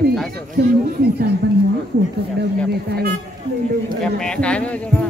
vị, trong những di sản văn hóa của cộng đồng người Tày, kẹp mẹ cái nữa cho nó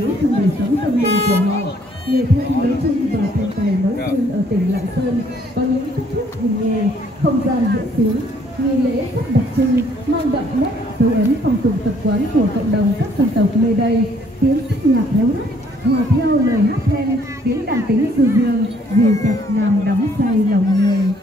thiếu trong đời sống tâm linh của họ. Người Thanh nói chung và Thanh Tài nói riêng ở tỉnh Lạng Sơn có những cách thức hình nghề, không gian diễn xướng, nghi lễ rất đặc trưng, mang đậm nét dấu ấn phong tục tập quán của cộng đồng các dân tộc nơi đây. Tiếng sắc nhạc réo rắt, hòa theo lời hát then, tiếng đàn tính du dương, dìu dặt làm đắm say lòng người.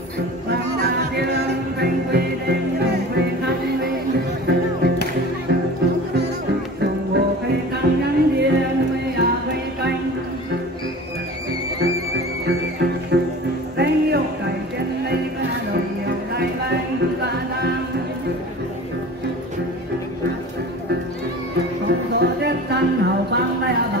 好棒了呀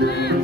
tan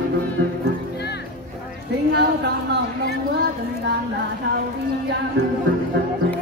Tình âu trong lòng lòng bữa tình đàn là sao đi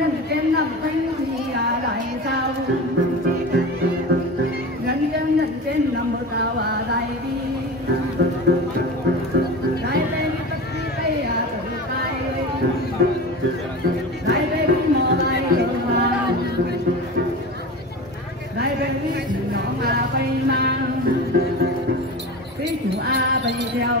theo.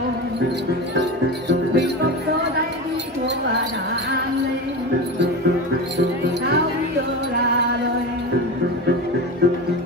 Vì có đây đi của và đã an lên. Sao đi ở là lời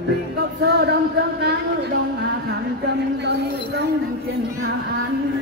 vì có số đông cơm cá ngự đông à khẳng tâm đông đông trên thang an.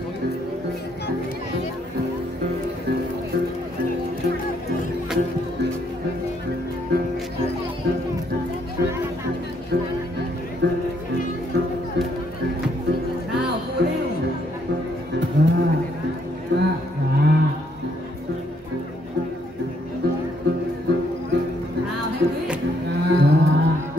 と思って。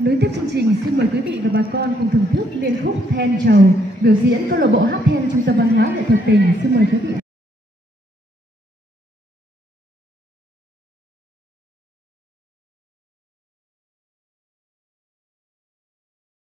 Nối tiếp chương trình, xin mời quý vị và bà con cùng thưởng thức liên khúc Then Trầu, biểu diễn câu lạc bộ hát then Trung tâm Văn hóa Nghệ thuật tỉnh. Xin mời quý vị.